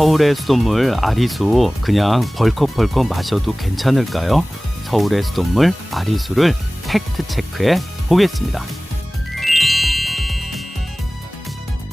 서울의 수돗물 아리수 그냥 벌컥벌컥 마셔도 괜찮을까요? 서울의 수돗물 아리수를 팩트 체크해 보겠습니다.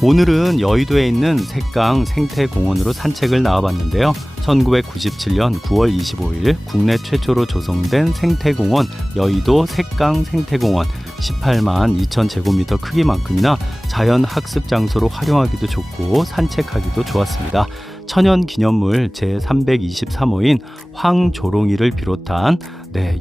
오늘은 여의도에 있는 색강 생태공원으로 산책을 나와봤는데요. 1997년 9월 25일 국내 최초로 조성된 생태공원 여의도 색강 생태공원 18만 2천 제곱미터 크기만큼이나 자연 학습 장소로 활용하기도 좋고 산책하기도 좋았습니다. 천연 기념물 제323호인 황조롱이를 비롯한 네,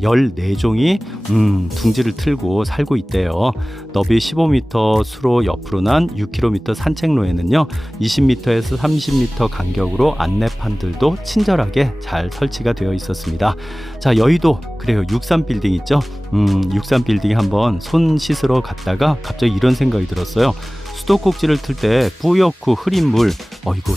14종이 음, 둥지를 틀고 살고 있대요. 너비 15m 수로 옆으로 난 6km 산책로에는요. 20m에서 30m 간격으로 안내판들도 친절하게 잘 설치가 되어 있었습니다. 자, 여의도 그래요. 63 빌딩 있죠? 음, 63 빌딩 한번 손 씻으러 갔다가 갑자기 이런 생각이 들었어요. 수도꼭지를 틀 때 뿌옇고 흐린 물, 어 이거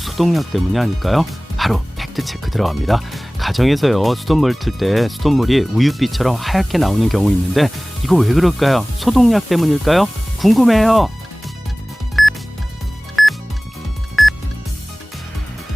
소독약 때문이 아닐까요? 바로 팩트 체크 들어갑니다. 가정에서요 수돗물 틀 때 수돗물이 우유빛처럼 하얗게 나오는 경우 있는데 이거 왜 그럴까요? 소독약 때문일까요? 궁금해요.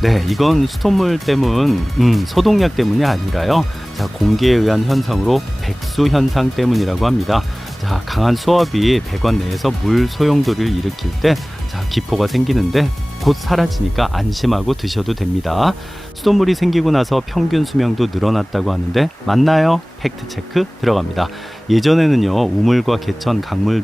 네, 이건 수돗물 때문, 음, 소독약 때문이 아니라요. 자, 공기에 의한 현상으로 백수 현상 때문이라고 합니다. 자, 강한 수압이 배관 내에서 물 소용돌이를 일으킬 때, 자, 기포가 생기는데 곧 사라지니까 안심하고 드셔도 됩니다. 수돗물이 생기고 나서 평균 수명도 늘어났다고 하는데 맞나요? 팩트 체크 들어갑니다. 예전에는요 우물과 개천, 강물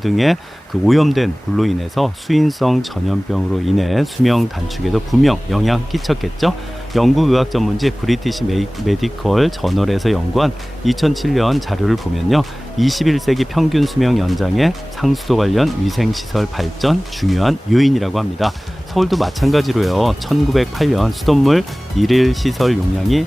등의 그 오염된 물로 인해서 수인성 전염병으로 인해 수명 단축에도 분명 영향 끼쳤겠죠. 영국 의학 전문지 브리티시 메디컬 저널에서 연구한 2007년 자료를 보면요 21세기 평균 수명 연장에 상수도 관련 위생 시설 발전 중요한 요인이라고 합니다. 서울도 마찬가지로요. 1908년 수돗물 일일 시설 용량이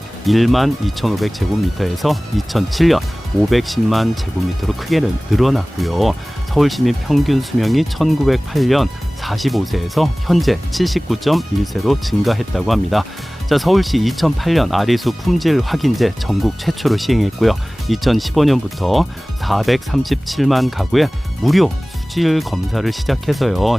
1만 2,500 제곱미터에서 2007년 510만 제곱미터로 크게 늘어났고요. 서울 시민 평균 수명이 1908년 45세에서 현재 79.1세로 증가했다고 합니다. 자, 서울시 2008년 아리수 품질 확인제 전국 최초로 시행했고요. 2015년부터 437만 가구에 무료 수질 검사를 시작해서요.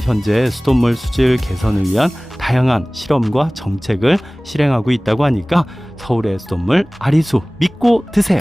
현재 수돗물 수질 개선을 위한 다양한 실험과 정책을 실행하고 있다고 하니까 서울의 수돗물 아리수 믿고 드세요.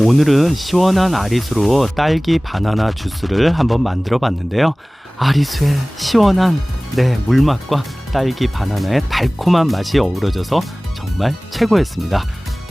오늘은 시원한 아리수로 딸기 바나나 주스를 한번 만들어 봤는데요. 아리수의 시원한 네, 물맛과 딸기 바나나의 달콤한 맛이 어우러져서 정말 최고였습니다.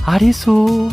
아리수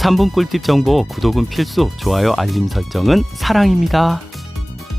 3분 꿀팁 정보 구독은 필수, 좋아요 알림 설정은 사랑입니다.